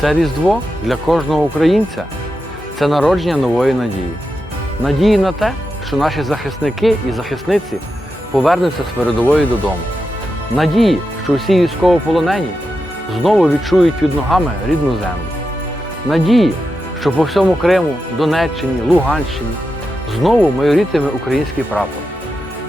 Це Різдво для кожного українця це народження нової надії. Надії на те, що наші захисники і захисниці повернуться з передової додому. Надії, що всі військовополонені знову відчують під ногами рідну землю. Надії, що по всьому Криму, Донеччині, Луганщині знову майорітиме український прапор.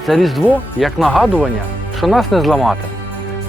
Це Різдво як нагадування, що нас не зламати.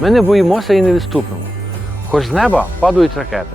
Ми не боїмося і не відступимо. Хоч з неба падають ракети,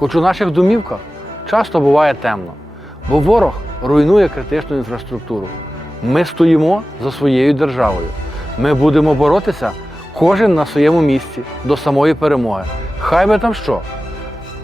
хоч у наших домівках часто буває темно, бо ворог руйнує критичну інфраструктуру. Ми стоїмо за своєю державою. Ми будемо боротися кожен на своєму місці до самої перемоги. Хай би там що.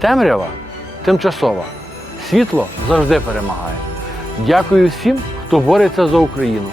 Темрява тимчасова. Світло завжди перемагає. Дякую всім, хто бореться за Україну,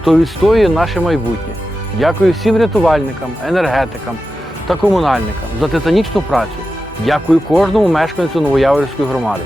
хто відстоює наше майбутнє. Дякую всім рятувальникам, енергетикам та комунальникам за титанічну працю. Дякую кожному мешканцю Новояворівської громади,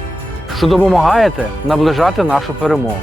що допомагаєте наближати нашу перемогу.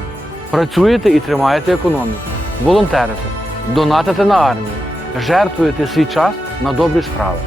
Працюєте і тримаєте економіку, волонтерите, донатите на армію, жертвуєте свій час на добрі справи.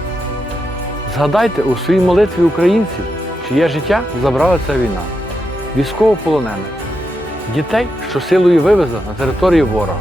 Згадайте у своїй молитві українців, чиє життя забрала ця війна, військовополонених, дітей, що силою вивезли на територію ворога.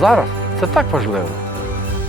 Зараз це так важливо.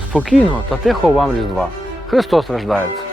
Спокійного та тихого вам Різдва. Христос рождається.